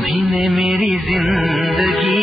तुम्ही ने मेरी ज़िंदगी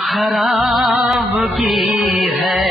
खराब की है।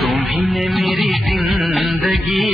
तुम्ही ने मेरी ज़िंदगी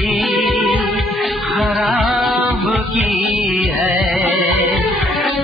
खराब की है।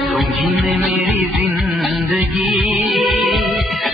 तुम्ही ने मेरी ज़िंदगी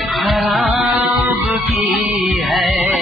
खराब की है।